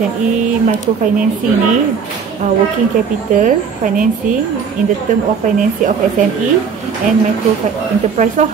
SME microfinancing ni uh, working capital financing in the term of financing of SME and micro enterprise lah.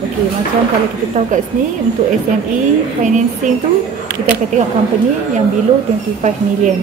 Okey, macam kalau kita tahu kat sini untuk SME financing tu kita akan tengok company yang below 25 million.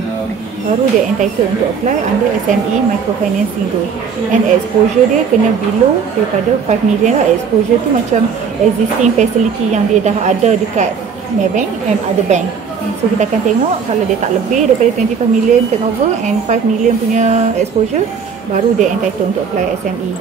Baru dia entitled untuk apply under SME microfinancing tu. And exposure dia kena below daripada 5 million lah. Exposure tu macam existing facility yang dia dah ada dekat Maybank and other bank. So kita akan tengok kalau dia tak lebih daripada 25 million turnover and 5 million punya exposure baru dia entitled untuk apply SME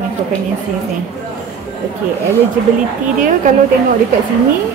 microfinancing ni. Okay, eligibility dia kalau tengok dekat sini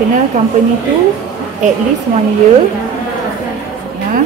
kena company tu at least one year. Ya.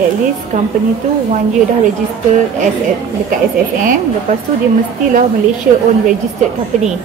At least company tu one year dah register as dekat SSM Lepas tu dia mestilah Malaysia own registered company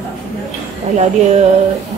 Kalau dia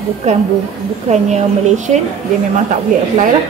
bukan bu, bukannya Malaysian Dia memang tak boleh apply lah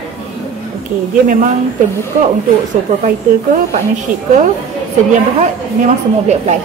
Okey, dia memang terbuka untuk proprietor ke, partnership ke, sedia berhad, memang semua boleh apply.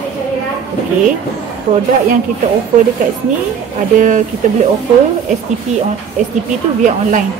Okey, produk yang kita offer dekat sini ada kita boleh offer STP STP tu via online.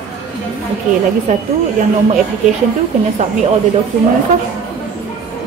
Okey, lagi satu yang normal application tu kena submit all the documents lah.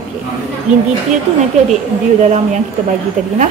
Okay. In detail tu nanti ada view dalam yang kita bagi tadi lah.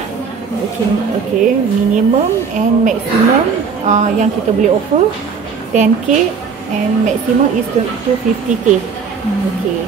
Okey, okay. minimum and maximum uh, yang kita boleh offer 10k and maximum is 250k. Hmm. Okey.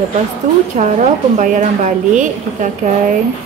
Lepas tu cara pembayaran balik kita akan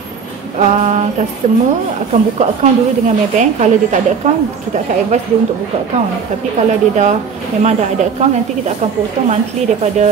uh, customer akan buka account dulu dengan Maybank. Kalau dia tak ada account, kita akan advise dia untuk buka account. Tapi kalau dia dah memang dah ada account, nanti kita akan potong monthly daripada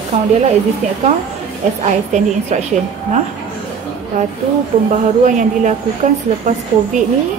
account dia lah existing account SI standing instruction. Nah. Lepas tu pembaharuan yang dilakukan selepas COVID ni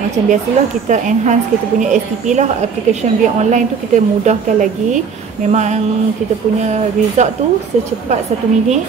macam biasalah kita enhance kita punya STP lah application via online tu kita mudahkan lagi memang kita punya result tu secepat satu minit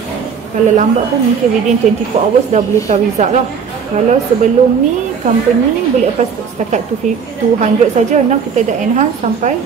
kalau lambat pun mungkin within 24 hours dah boleh tahu result lah kalau sebelum ni company boleh apply setakat 200 saja now kita dah enhance sampai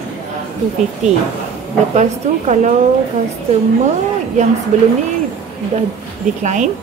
250 lepas tu kalau customer yang sebelum ni dah decline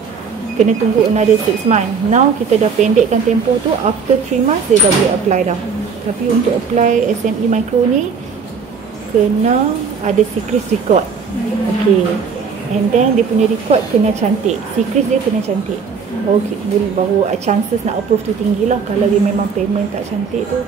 kena tunggu another 6 months. Now kita dah pendekkan tempoh tu after 3 months dia dah boleh apply dah. Tapi untuk apply SME micro ni kena ada secret record. Okay. And then dia punya record kena cantik. Secret dia kena cantik. Baru, baru chances nak approve tu tinggi lah. Kalau dia memang payment tak cantik tu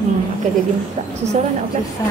hmm, akan jadi tak susah lah nak apply. Susah.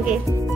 Okay. okay.